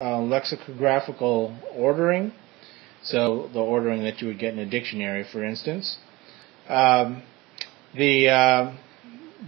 uh, lexicographical ordering, so the ordering that you would get in a dictionary, for instance. Um, the uh,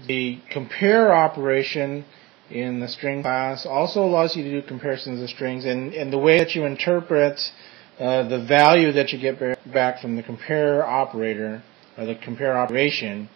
the compare operation in the string class also allows you to do comparisons of strings, and, and the way that you interpret uh, the value that you get back from the compare operator or the compare operation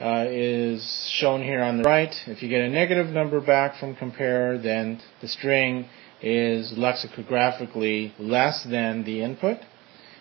uh, is shown here on the right. If you get a negative number back from compare, then the string is lexicographically less than the input.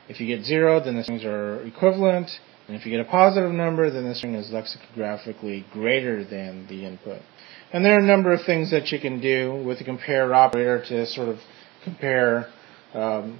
If you get zero, then the strings are equivalent. And if you get a positive number, then the string is lexicographically greater than the input. And there are a number of things that you can do with the compare operator to sort of compare um,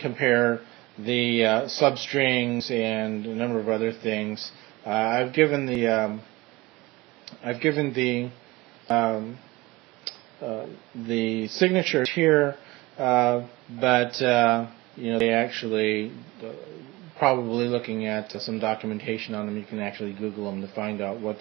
compare the uh, substrings and a number of other things. Uh, I've given the um, I've given the um, the signatures here, uh, but uh, you know they actually uh, probably looking at some documentation on them. You can actually Google them to find out what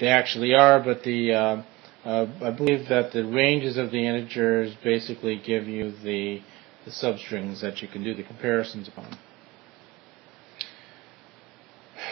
they actually are. But the I believe that the ranges of the integers basically give you the the substrings that you can do the comparisons upon.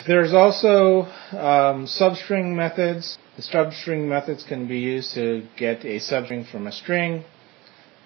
There's also um, substring methods. The substring methods can be used to get a substring from a string.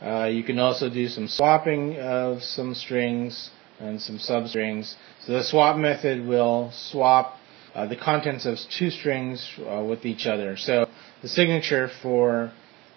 Uh, you can also do some swapping of some strings and some substrings. So the swap method will swap uh, the contents of two strings uh, with each other. So the signature for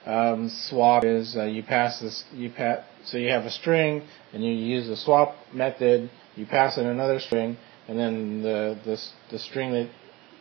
um, swap is uh, you pass this you pass so you have a string and you use the swap method. You pass in another string and then the the, the string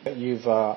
that you've uh,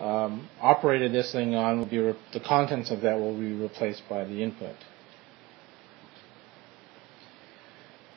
um, operated this thing on will be the contents of that will be replaced by the input.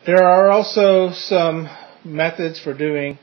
There are also some methods for doing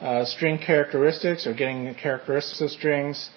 uh, string characteristics or getting the characteristics of strings.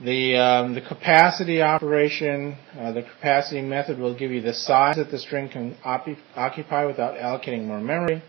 The, um, the capacity operation, uh, the capacity method will give you the size that the string can occupy without allocating more memory.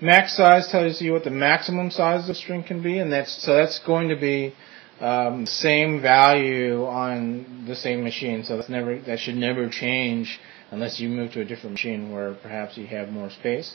Max size tells you what the maximum size of the string can be, and that's so that's going to be um, same value on the same machine. So that's never that should never change unless you move to a different machine where perhaps you have more space.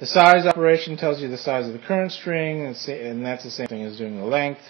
The size operation tells you the size of the current string, and that's the same thing as doing the length.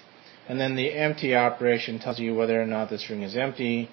And then the empty operation tells you whether or not the string is empty.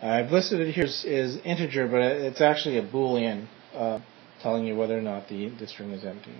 I've listed it here as, as integer, but it's actually a boolean. Uh, telling you whether or not the, the string is empty.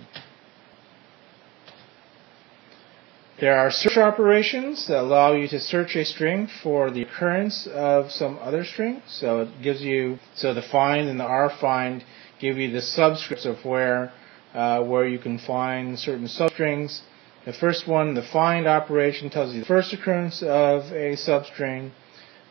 There are search operations that allow you to search a string for the occurrence of some other string. So it gives you, so the find and the rfind give you the subscripts of where, uh, where you can find certain substrings. The first one, the find operation, tells you the first occurrence of a substring.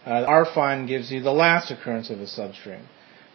Uh, rfind gives you the last occurrence of a substring.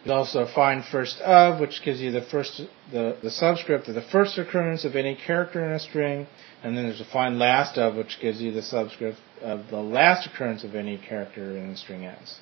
There's also find first of, which gives you the first the, the subscript of the first occurrence of any character in a string, and then there's a find last of, which gives you the subscript of the last occurrence of any character in a string s.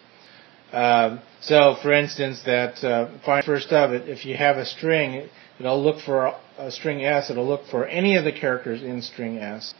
Um, so, for instance, that uh, find first of it, if you have a string, it'll look for a, a string s. It'll look for any of the characters in string s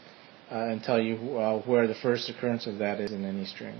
uh, and tell you uh, where the first occurrence of that is in any string.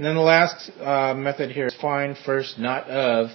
And then the last uh, method here is find first, not of.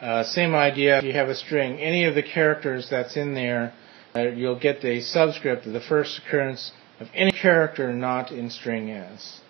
Uh, same idea. If you have a string, any of the characters that's in there, uh, you'll get the subscript of the first occurrence of any character not in string S.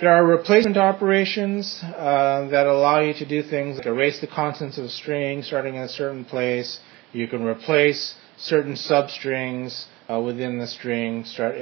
There are replacement operations uh, that allow you to do things like erase the contents of a string starting in a certain place. You can replace certain substrings uh, within the string start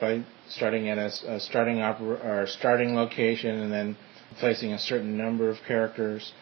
by starting at a, a starting oper- or starting location and then placing a certain number of characters.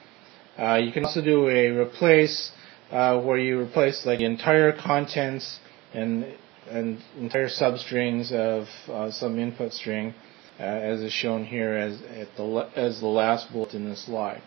Uh, you can also do a replace uh, where you replace like the entire contents and and entire substrings of uh, some input string, uh, as is shown here as at the as the last bullet in this slide.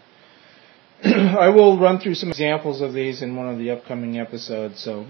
I will run through some examples of these in one of the upcoming episodes, so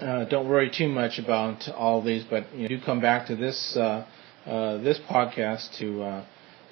uh, don't worry too much about all these, but you know, do come back to this uh, uh, this podcast to uh,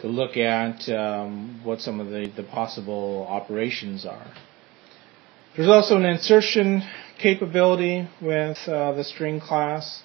to look at um, what some of the, the possible operations are. There's also an insertion capability with uh, the string class.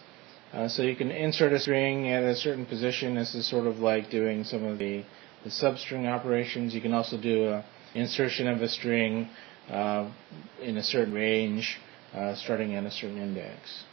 Uh, so you can insert a string at a certain position. This is sort of like doing some of the the substring operations. You can also do a insertion of a string in a certain range, uh, starting at a certain index.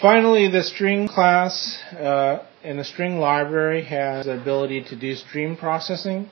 Finally, the string class uh, in the string library has the ability to do stream processing,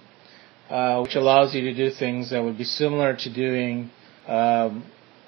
uh, which allows you to do things that would be similar to doing um,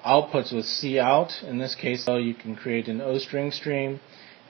outputs with cout. In this case, though, you can create an O-string stream,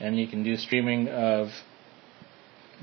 and you can do streaming of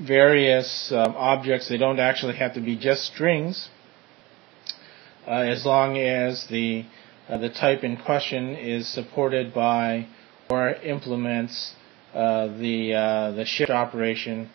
various um, objects. They don't actually have to be just strings, uh, as long as the uh, the type in question is supported by or implements uh, the uh, the shift operation,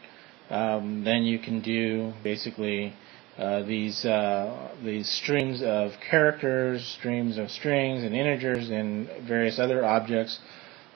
um, then you can do basically uh, these uh, these streams of characters, streams of strings and integers and various other objects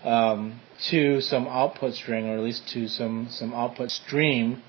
um, to some output string, or at least to some some output stream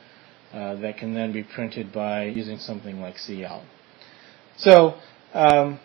uh, that can then be printed by using something like cout. So um,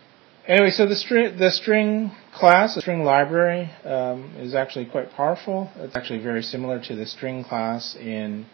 Anyway, so the string the string class, the string library, um, is actually quite powerful. It's actually very similar to the string class in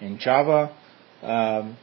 in Java, um,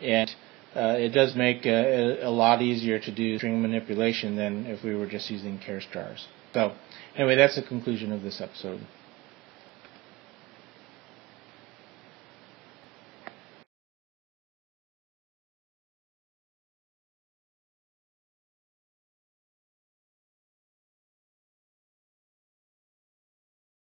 and uh, it does make a, a, lot easier to do string manipulation than if we were just using char stars. So, anyway, that's the conclusion of this episode.